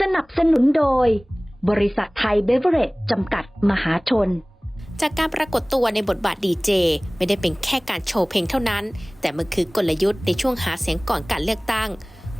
สนับสนุนโดย บริษัทไทยเบเวอเรจจำกัดมหาชน จากการปรากฏตัวในบทบาทดีเจ ไม่ได้เป็นแค่การโชว์เพลงเท่านั้น แต่มันคือกลยุทธ์ในช่วงหาเสียงก่อนการเลือกตั้ง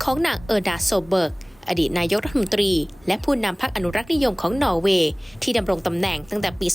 ของนางเออร์ดาโซเบิร์ก อดีตนายกรัฐมนตรี และผู้นำพรรคอนุรักษ์นิยมของนอร์เวย์ ที่ดำรงตำแหน่งตั้งแต่ปี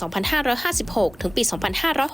2556 ถึงปี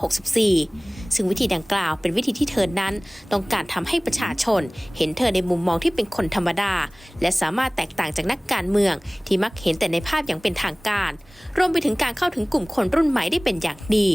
2564 ซึ่งวิธีดังกล่าวเป็นวิธีที่เธอนั้น ต้องการทำให้ประชาชน เห็นเธอในมุมมองที่เป็นคนธรรมดา และสามารถแตกต่างจากนักการเมือง ที่มักเห็นแต่ในภาพอย่างเป็นทางการ รวมไปถึงการเข้าถึงกลุ่มคนรุ่นใหม่ได้เป็นอย่างดี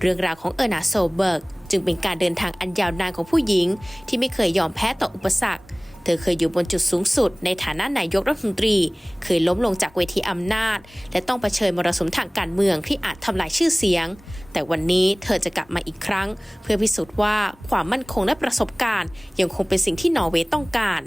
เรื่องราวของเออร์นาโซเบิร์กจึงเป็นการเดินทางอันยาวนานของผู้หญิง ที่ไม่เคยยอมแพ้ต่ออุปสรรค เธอเคยอยู่บนจุดสูงสุด ในฐานะนายกรัฐมนตรี เคยล้มลงจากเวทีอำนาจ และต้องเผชิญมรสุมทางการเมืองที่อาจทำลายชื่อเสียง แต่วันนี้เธอจะกลับมาอีกครั้ง เพื่อพิสูจน์ว่าความมั่นคงและประสบการณ์ ยังคงเป็นสิ่งที่นอร์เวย์ต้องการ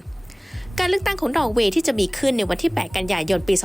การเลือกตั้งของนอร์เวย์ที่จะมีขึ้นในวันที่ 8 กันยายนปี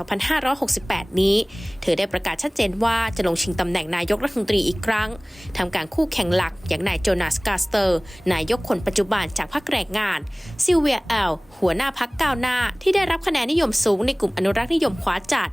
2568 นี้ เธอได้ประกาศชัดเจนว่าจะลงชิงตำแหน่งนายกรัฐมนตรีอีกครั้งทำการคู่แข่งหลักอย่างนายโจนาสกาสเตอร์ นายกคนปัจจุบันจากพรรคแรงงาน ซิลเวียแอล หัวหน้าพรรคก้าวหน้า ที่ได้รับคะแนนนิยมสูงในกลุ่มอนุรักษ์นิยมขวาจัด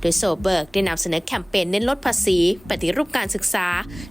โดยโซเบิร์กได้นำเสนอแคมเปญเน้นลดภาษี ปฏิรูปการศึกษา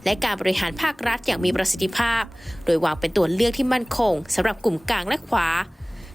และการบริหารภาครัฐอย่างมีประสิทธิภาพ โดยวางเป็นตัวเลือกที่มั่นคงสำหรับกลุ่มกลางและขวา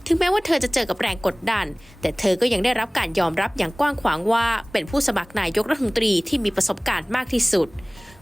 ถึงแม้ว่าเธอจะเจอกับแรงกดดัน แต่เธอก็ยังได้รับการยอมรับอย่างกว้างขวางว่า เป็นผู้สมัครนายกรัฐมนตรีที่มีประสบการณ์มากที่สุด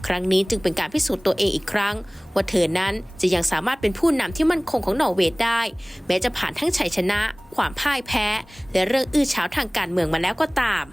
ครั้งนี้จึงเป็นการพิสูจน์ตัวเองอีกครั้ง ว่าเธอนั้นจะยังสามารถเป็นผู้นำที่มั่นคงของนอร์เวย์ได้ แม้จะผ่านทั้งชัยชนะ ความพ่ายแพ้ และเรื่องอื้อฉาวทางการเมืองมาแล้วก็ตาม